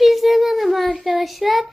Hepinize merhaba arkadaşlar.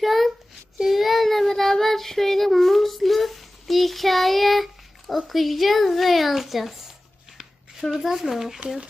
Şu an sizlerle beraber şöyle muzlu bir hikaye okuyacağız ve yazacağız. Şuradan mı okuyoruz?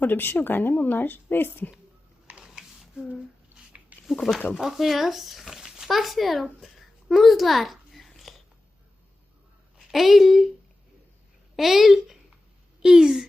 Orada bir şey yok annem. Onlar resim. Oku bakalım. Okuyoruz. Başlıyorum. Muzlar. El el iz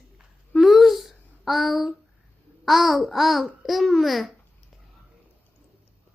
muz al al al ımı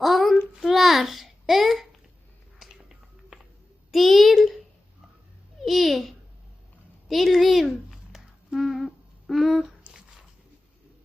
onlar ı dil i. Dilim mu.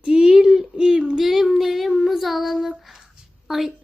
Dilim dilim dilim muz alalım. Ay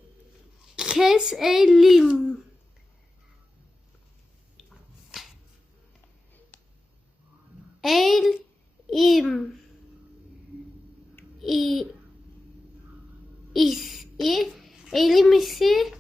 kes elim. El im i i elim isi.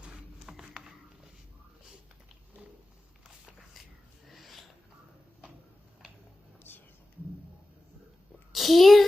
Kir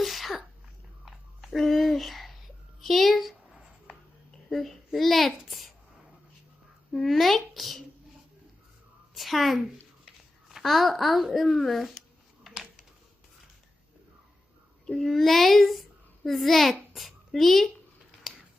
l- kir let mek ten. Al al ümmü lezzetli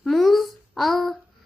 muz allar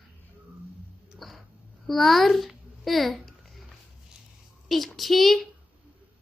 iki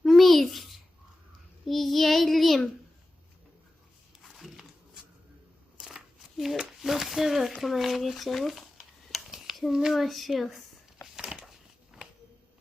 mis yiyelim. Başka bir okumaya geçelim. Şimdi başlıyoruz.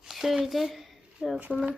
Şöyle bir okuma.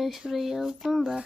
Ben şurayı yazdım da.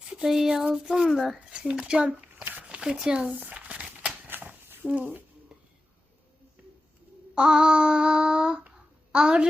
Şurayı yazdım da sileceğim. Kaç yazdım? A arza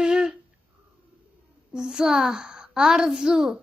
arzu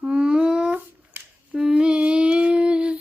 mu müz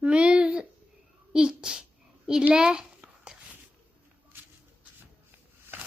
müzik ile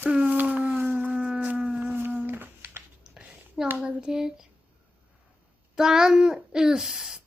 Hmm, ne olabilir? Dans,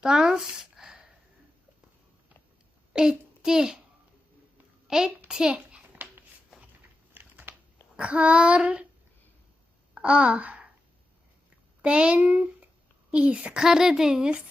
dans etti, etti. Kar, a, deniz, Karadeniz.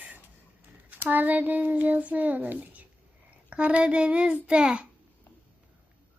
Karadeniz yazıyor dedik. Karadeniz'de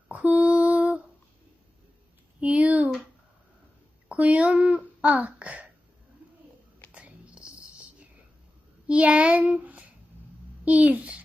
ku yu kuyum ak. Yen ir.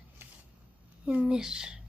İnir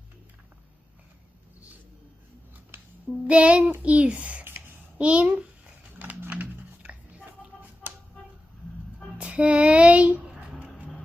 deniz in.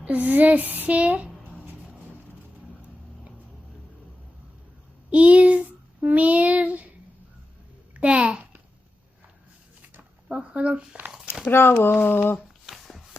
Teyzesi İzmir'de. Bakalım. Bravo.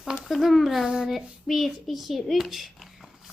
Okudum buraları. 1, 2, 3.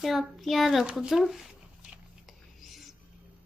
Yap, yer okudum.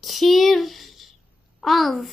Kir az.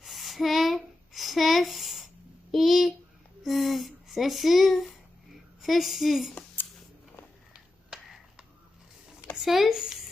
Se, ses, i, z, sessiz, sessiz. Ses,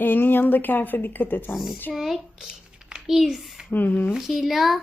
E'nin yanındaki harfe dikkat et anneciğim. sek, iz, Hı hı. kila,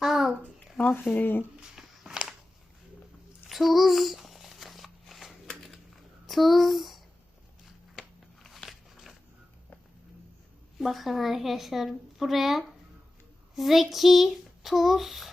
al. Aferin. tuz tuz bakın arkadaşlar buraya zeki tuz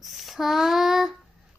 sa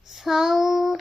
salla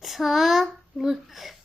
talık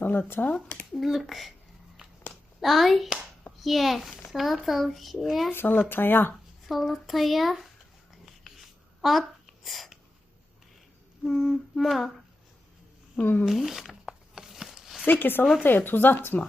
Salata. lık ay ye salatalık ye Salataya. salataya atma. Hı hı. Zeki salataya tuz atma.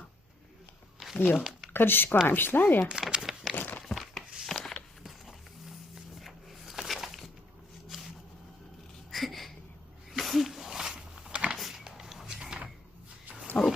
Diyor. Karışık vermişler ya.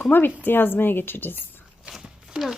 Okuma bitti yazmaya geçeceğiz. Tamam.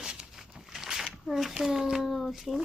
Ben şöyle bakayım.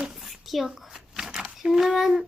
Eksik yok. Şimdi ben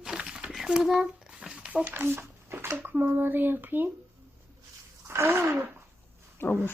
şuradan okum, okumaları yapayım. Olur mu? Olur.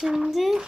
Şimdi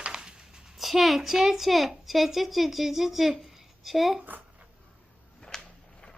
çe çe çe çe çe çe çe çe çe çe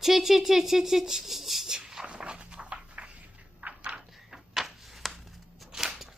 çe çe çe çe çe çe çe çe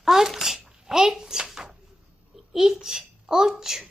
aç et iç oç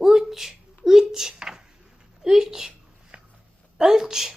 uç üç üç ölç.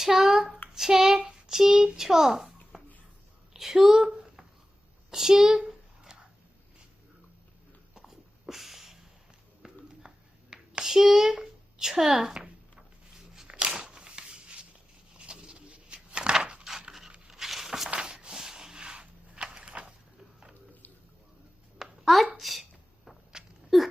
Ça çe çi ço. Çu çı. Çü çö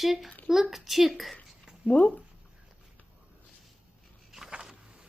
çıklıkçık. Bu?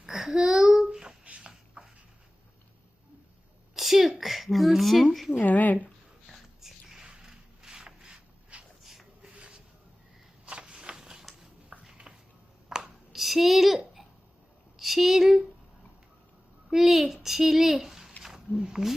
Kıl çık. Kılçık. Hı. Evet. Çil çil li çili. Hı hı.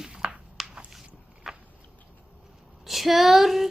Çör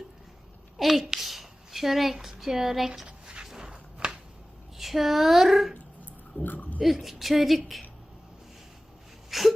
ek çörek çörek. Çör. Ük çörük.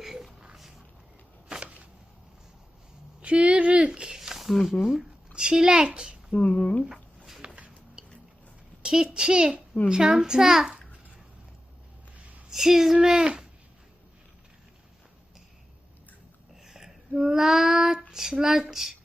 Çürük. Hı hı. çilek. Hı hı. keçi. Hı hı. çanta. Çizme. Laç laç.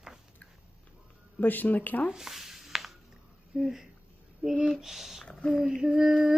Başındaki harf.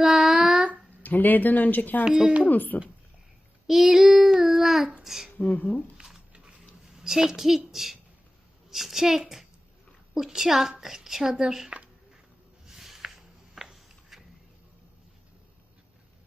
La L'den önceki harfi okur musun? ilaç Hı hı. çekiç çiçek uçak çadır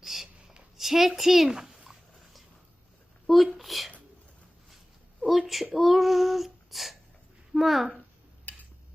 Ç- çetin uç uç urtma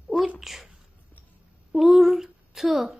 uç urtu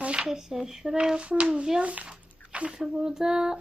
Arkadaşlar şuraya okumayacağım. Çünkü burada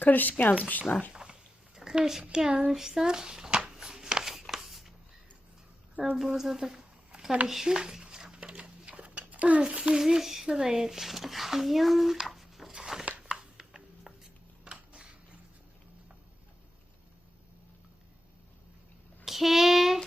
Karışık yazmışlar. karışık yazmışlar. Burada da karışık. Sizi şuraya koyayım. Ke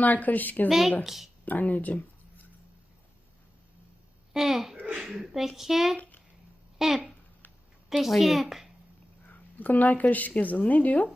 Onlar karışık yazıldı. bek Anneciğim. e beke ep beke ep Bak onlar karışık yazılı. Ne diyor?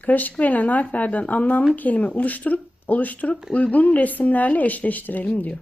Karışık verilen harflerden anlamlı kelime oluşturup oluşturup uygun resimlerle eşleştirelim diyor.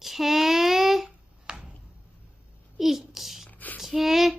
Ke ik ke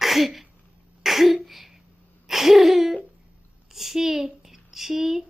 k k k çi çi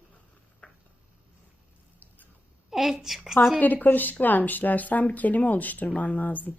et Harfleri karışık vermişler. Sen bir kelime oluşturman lazım.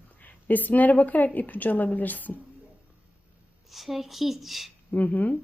Resimlere bakarak ipucu alabilirsin. çekiç Hı hı.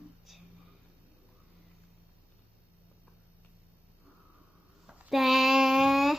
de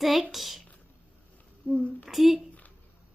dik di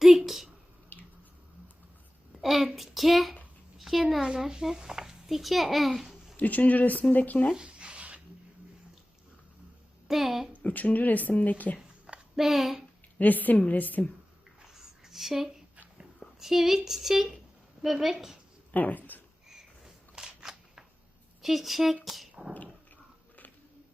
dik e dike e Üçüncü resimdeki ne? de Üçüncü resimdeki. b. Resim, resim. çiçek. Çivi çiçek bebek. Evet. çiçek.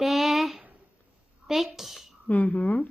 Be. Bek. Hı hı.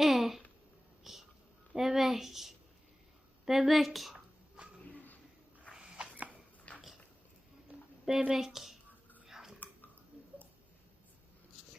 e. Bebek. Bebek bebek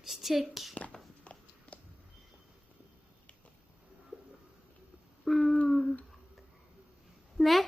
çiçek. Hmm. Ne?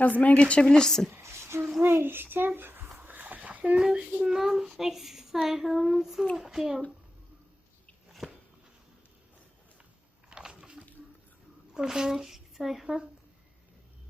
Yazmaya geçebilirsin. Ne isteyeceğim? Şimdi şundan eksik sayfamızı okuyalım. Buradan eksik sayfa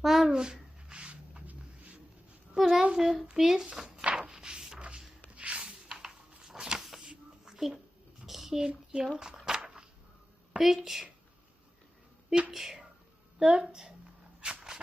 var mı? Burası bir iki yok. Üç üç dört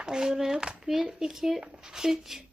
oraya yok. Bir, iki, üç.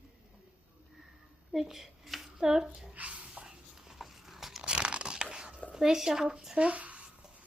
Üç, dört. Beş, altı.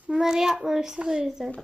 Bunları yapmamıştık o yüzden.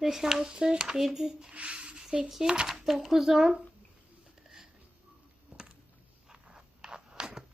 Beş, altı, yedi, sekiz, dokuz, on.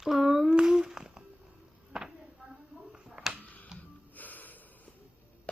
On.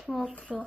Altı.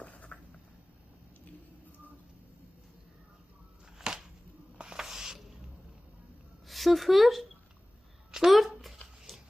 Sıfır. Dört.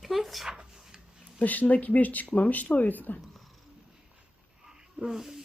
Kaç? Başındaki bir çıkmamış da o yüzden. Bir.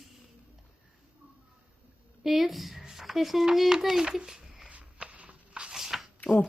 Kaçıncıdaydık? O.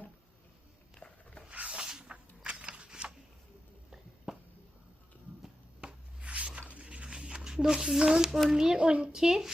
Dokuz, on, on bir, on iki.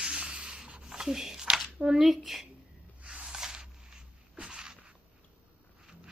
On üç.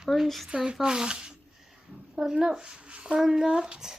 On üç sayfa var. Sonra on dört.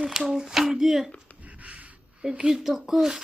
Beş, altı, yedi. Sekiz, dokuz.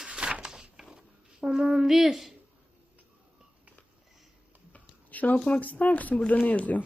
On, on bir. Şunu okumak ister misin? Burada ne yazıyor?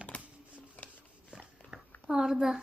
Arda.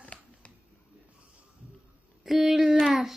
Güller.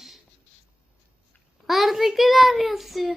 Arda Güler yazıyor.